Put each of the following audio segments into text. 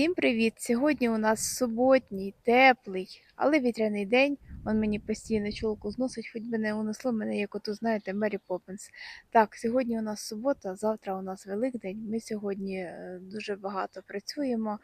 Всім привіт! Сьогодні у нас суботній, теплий, але вітряний день. Он мені постійно чулку зносить, хоч би не унесло мене, як ото знаєте, Мері Поппінс. Так, сьогодні у нас субота, завтра у нас Великдень. Ми сьогодні е, дуже багато працюємо.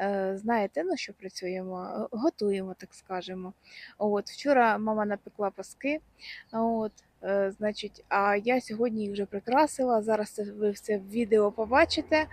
Е, Знаєте, ну що працюємо? Готуємо, так скажемо. От вчора мама напекла паски. От. е, Значить, а я сьогодні їх вже прикрасила. Зараз ви все в відео побачите.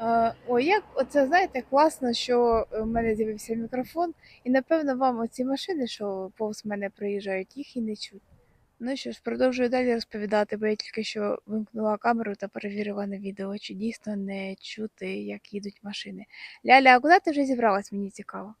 Е, Ой, як оце знаєте, класно, що в мене з'явився мікрофон, і напевно вам оці машини, що повз мене приїжджають, їх і не чути. Ну що ж, продовжую далі розповідати, бо я тільки що вимкнула камеру та перевірила на відео, чи дійсно не чути, як їдуть машини. Ляля, а куди ти вже зібралась? Мені цікаво.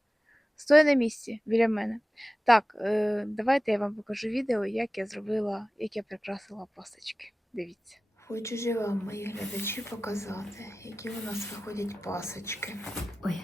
Стой на місці біля мене. Так, е, давайте я вам покажу відео, як я зробила, як я прикрасила пасочки. Дивіться. Хочу же вам, мої глядачі, показати, які у нас виходять пасочки. Ой,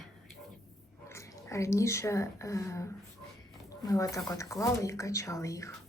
Раніше е, ми отак от клали і качали їх.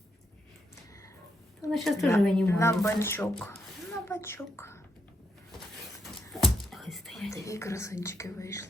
вона сейчас на, тоже на бачок. На бачок. Такі красунчики вийшли.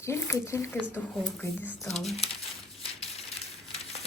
Тільки-тільки з духовки дістали.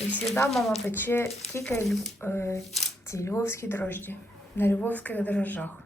І завжди мама пече тільки е, ці львовські дрожджі. На львовських дрожжах.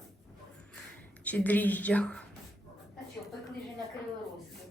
Чи дріжджах. А что, пекли же на Криворозьких?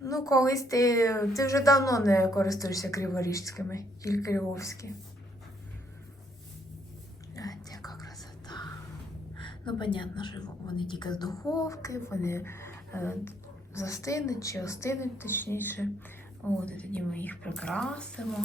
Ну, колись ти, ти вже давно не користуєшся криворіжськими, тільки львовські. А, яка красота. Ну, понятно, що вони тільки з духовки, вони е, застинуть чи остинуть, точніше. От, і тоді ми їх прикрасимо.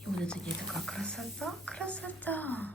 І буде тоді така красота, красота.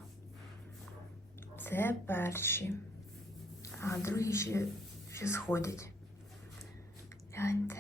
Це перші. А другі ще, ще сходять. Гляньте.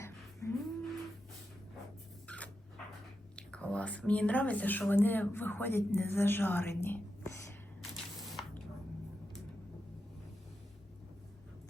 Клас. Мені подобається, що вони виходять не зажарені.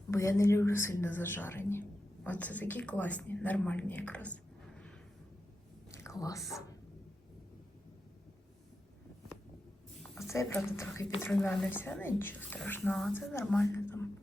Бо я не люблю сильно зажарені. Оце такі класні, нормальні якраз. Клас. Оце, правда, трохи підрумянився, але нічого страшного, це нормально там.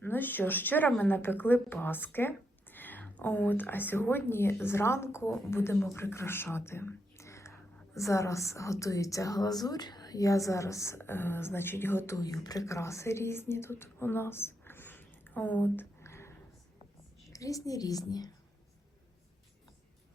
Ну що ж, вчора ми напекли паски. От, а сьогодні зранку будемо прикрашати. Зараз готується глазурь. Я зараз, е, значить, готую прикраси різні тут у нас. От. Різні різні.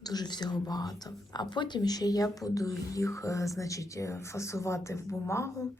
Дуже всього багато. А потім ще я буду їх, е, значить, е, фасувати в бумагу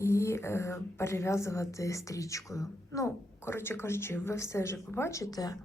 і е, перев'язувати стрічкою. Ну, коротше кажучи, ви все вже побачите,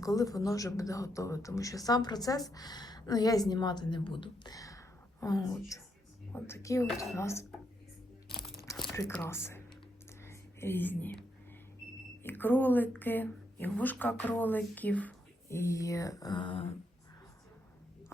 коли воно вже буде готове, тому що сам процес ну, я знімати не буду. От. От такі от у нас прикраси різні. І кролики, і вушка кроликів, і е,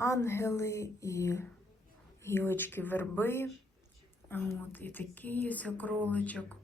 ангели, і гілочки верби. От, і такий ось кроличок.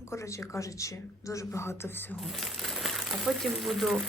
Ну, коротше кажучи, дуже багато всього. А потім буду.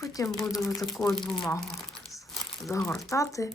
Потім буду таку от бумагу загортати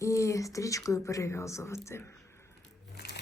і стрічкою перев'язувати.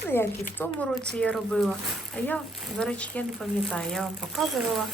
Ну, як і в тому році я робила. А я, до речі, я не пам'ятаю, я вам показувала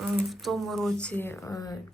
в тому році, е,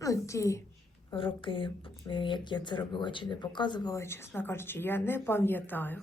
ну, ті роки, е, як я це робила чи не показувала, чесно кажучи, я не пам'ятаю.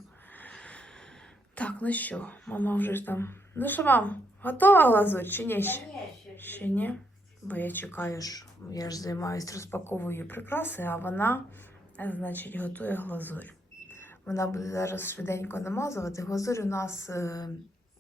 Так, ну що, мама вже ж там. Ну що, мам, готова глазурь чи ні? ще? Ще ні? Бо я чекаю, що я ж займаюсь розпаковую прикраси, а вона, е, значить, готує глазурь. Вона буде зараз швиденько намазувати. Глазурь у нас е,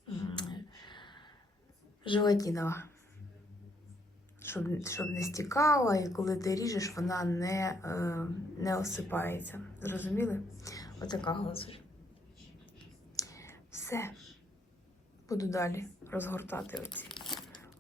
м, желатинова. Щоб, щоб не стікала, і коли ти ріжеш, вона не, е, не осипається. Зрозуміли? Отака глазурь. Все. Буду далі розгортати оці.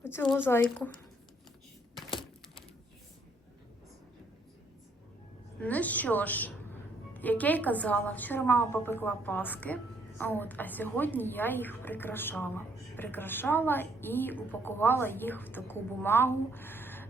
Оцю зайку. Ну що ж, як я й казала, вчора мама попекла паски, а от, а сьогодні я їх прикрашала. Прикрашала і упакувала їх в таку бумагу,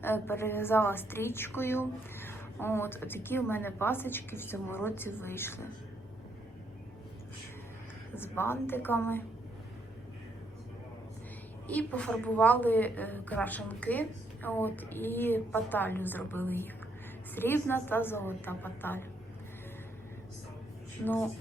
е, перев'язала стрічкою. От, такі у мене пасочки в цьому році вийшли. з бантиками. І пофарбували е, крашенки, от, і паталю зробили їх. Срібна та золота паталь. Ну,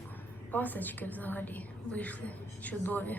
пасочки взагалі вийшли чудові.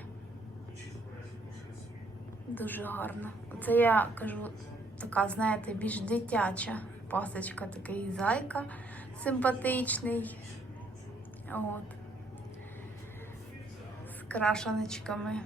Дуже гарно. Оце я кажу, така, знаєте, більш дитяча пасочка, такий зайка симпатичний. От. З крашаночками.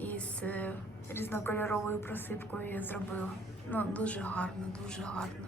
І з е, різнокольоровою просипкою я зробила. Ну, дуже гарно, дуже гарно.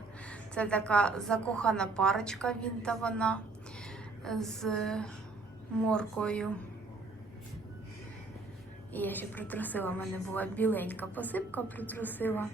Це така закохана парочка, він та вона з моркою. І я ще притрусила, в мене була біленька посипка, притрусила.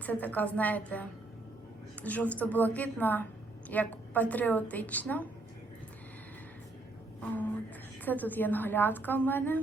Це така, знаєте, жовто-блакитна, як патріотична. От. Це тут янголятка в мене.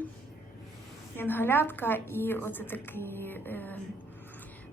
Янголятка і оце такі е,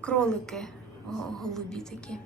кролики голубі такі.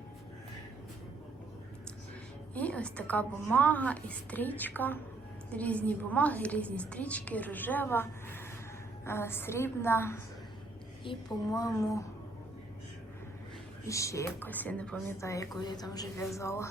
І ось така бумага і стрічка. Різні бумаги, різні стрічки, рожева, е, срібна і, по-моєму, іще якось, я не пам'ятаю, яку я там вже в'язала.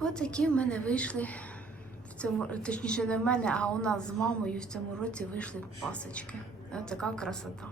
Ось такі в мене вийшли в цьому, точніше не в мене, а у нас з мамою в цьому році вийшли пасочки. Ось така красота.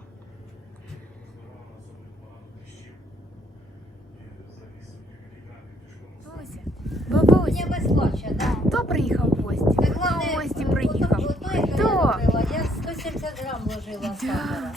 приїхав в гості? Так, Хто главне, в гості ото- приїхав? ото я Хто? робила, Я 170 грам ложила сахара.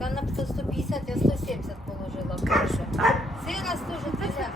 Там на 150, я 170 положила. Красота. Цей раз теж теля.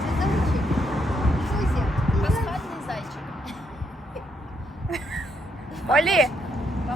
Це зайчик. Зузя. Пасхальний зайчик. Олі!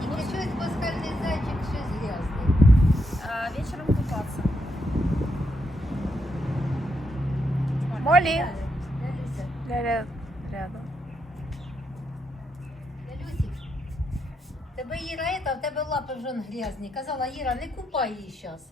Тільки щось паскальний зайчик, щось грязний. А, вечером купаться. Молі! Лялюся. Ля-ля рядом. Тебе Іра ета, в тебе лапи вже грязні. Казала, Іра, не купай її зараз.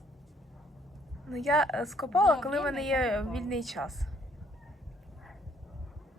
Ну я е, скопала, Да, коли в мене время є покупала. вільний час.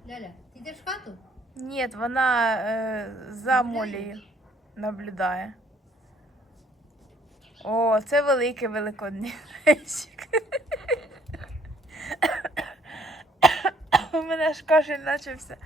Ляля, ти йдеш в хату? Ні, вона е, за Молією наблюдає. О, це великий великодний зайчик. У мене аж кашель начався.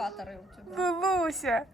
Ну локаторы у тебя. Лулуся.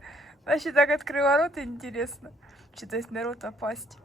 Значит, так открыла рот, интересно. Что-то есть не рот, а пасть.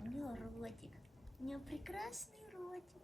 У нее ротик. У нее прекрасный ротик.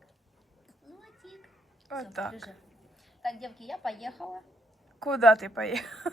Ротик. Вот Всё, так. держи. Так, девки, я поехала. Куда ты поехал?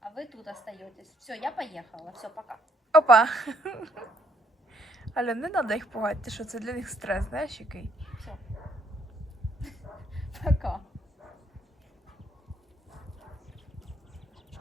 А вы тут остаетесь. Все, я поехала. Все, пока. Опа. Але не треба їх пугати, ти що це для них стрес, знаєш який? Все. Пока.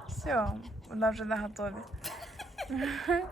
Все, вона вже на готові.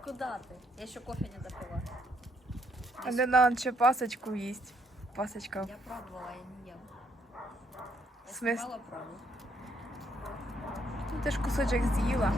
Куда ты? Я еще кофе не допила. Але на ще пасочку їсть. Пасочка. Я пробовала, я не ем. Я Смыс- снимала пробу. Ну, ти ж кусочок з'їла.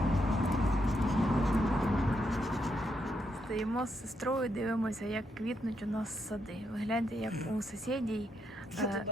Стоїмо з сестрою, дивимося, як квітнуть у нас сади. Ви гляньте, як у сусідів. е.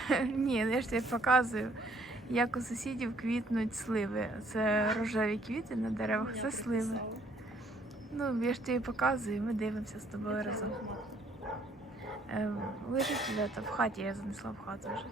Ні, я ж тобі показую, як у сусідів квітнуть сливи. Це рожеві квіти на деревах, це сливи. Ну, я ж тобі показую, ми дивимося з тобою разом. Лежить лето в хаті, я занесла в хату вже.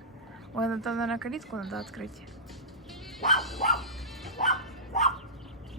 Ой, ну там на калітку треба відкрити.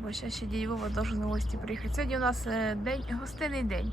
Бо ще ще дядь Вова должен в гості приїхати. Сьогодні у нас е, день, гостинний день.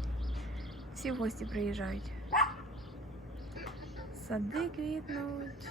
Всі в гості приїжджають. Сади квітнуть.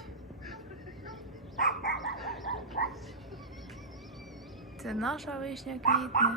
Це наша вишня квітне.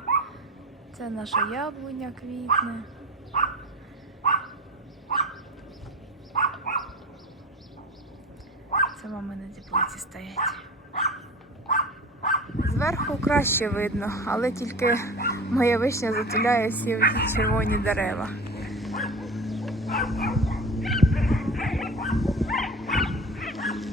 Це наша яблуня квітне. Це мамини теплиці стоять. Зверху краще видно, але тільки моя вишня затуляє всі червоні дерева.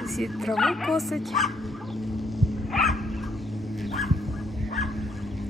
Сусід траву косить.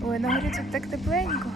Ой, на горі тут так тепленько.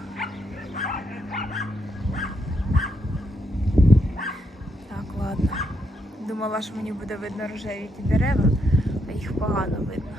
Так, ладно. Думала, що мені буде видно рожеві ті дерева, а їх погано видно.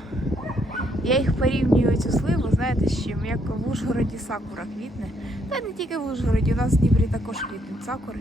Я їх порівнюю цю сливу, знаєте, з чим? Як в Ужгороді сакура квітне. Та не тільки в Ужгороді, у нас в Дніпрі також квітнуть сакури.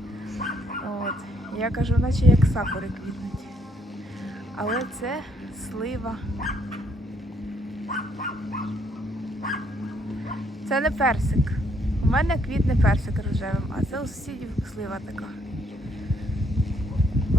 От. Я кажу, наче як сакури квітнуть. Але це слива. Це не персик. У мене квітне персик рожевим, а це у сусідів слива така.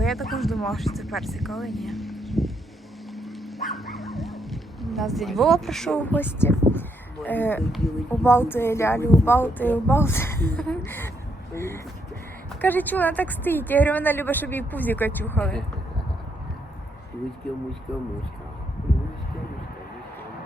Бо я також думала, що це персик, але ні. У нас дядь Вова прийшов в гості. Е, убалтує лялю, убалтує, убалтує. Каже, чого вона так стоїть? Я говорю, вона любить, щоб їй пузіка чухали. Муська,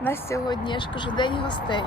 У нас сьогодні, я ж кажу, день гостей.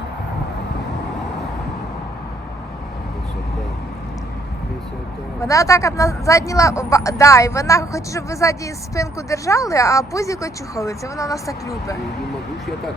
Красота. Вона так от на задній ла... Да, і вона хоче, щоб ви задню спинку держали, а пузіко чухали. Це вона нас так любить. Не могу ж я так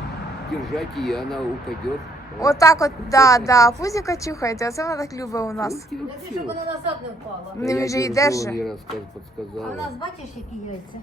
держать ее, она упадет. Отак от, да, да, пузіко чухаєте, а це вона так любить у нас. Ну, щоб вона назад не впала. Ну, він же і держить. Я рассказ А у нас бачиш, які яйця?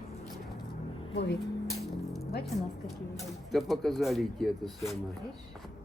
Бовік. Бачиш у нас які яйця? Да показали те это самое. Видиш?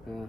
Ага.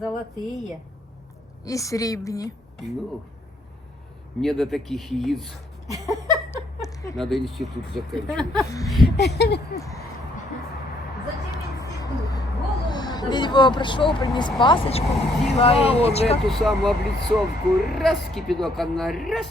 Золотые. І срібні. Ну, мне до таких яиц надо институт заканчивать. Зачем інститут? Голову надо. Дядь Вова прийшов, приніс пасочку, два А вот яєчка. эту самую облицовку, раз, кипяток, она раз,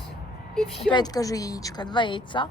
и все. Опять кажу яєчка, два яйця.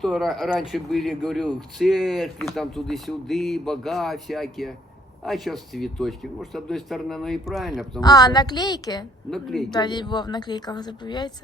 То ра- раньше были, говорю, в церкви, там туды-сюды, бога всякие. А сейчас цветочки. Может, с одной стороны, оно и правильно, потому А, что наклейки? наклейки. Да, да. дядь Вова в наклейках заповідається.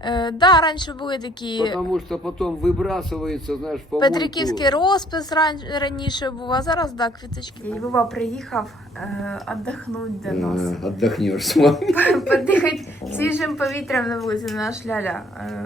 Е, да, раніше були такі Потому что потом выбрасывается, знаешь, в помойку. Петриківський розпис ран... раніше був, а зараз да, квіточки. Дядь Вова приїхав е, віддохнути до нас. А, Отдохнешь с вами. Подихати свіжим повітрям на вулиці, наш ляля е,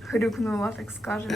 хрюкнула, так скажемо.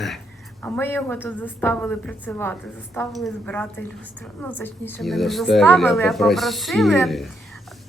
А ми його тут заставили працювати, заставили збирати люстру. Ну, точніше, ми не заставили, а попросили.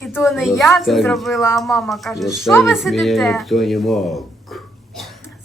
І то не я це зробила, а мама каже, що ви сидите? Ніхто не мог.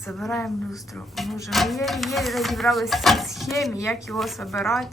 Забираємо люстру. Може, ми єлі розібралися в цій схемі, як його збирати.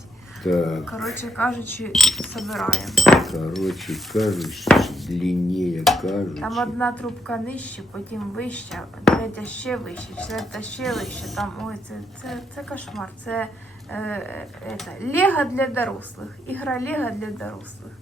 Так, Коротше кажучи, збираємо. короче, кажется, длиннее кажется. Там одна трубка нижче, потім вища, третя ще вище, четверта ще вище. Там ой, це, це, це кошмар. Це е, это, Лего для дорослих. Ігра Лего для дорослих.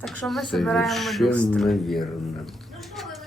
Так що ми збираємо люстру. Совершенно.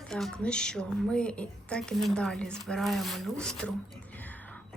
Так, ну що, ми так і надалі збираємо люстру.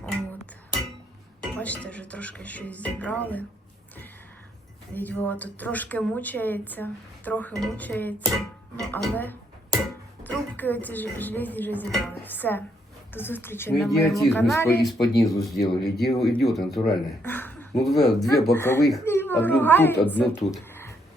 От. Бачите, вже трошки щось зібрали. Дядь тут трошки мучається, трохи мучається. Ну, але трубки оці ж железні вже зібрали. Все. До зустрічі Ну, на моєму каналі. из-под низу сделали. Иди- Идиот. Ну, два, две боковых, одну тут, одну тут.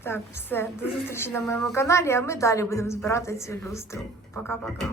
Так, все. До зустрічі на моєму каналі, а ми далі будемо збирати цю люстру. Пока-пока.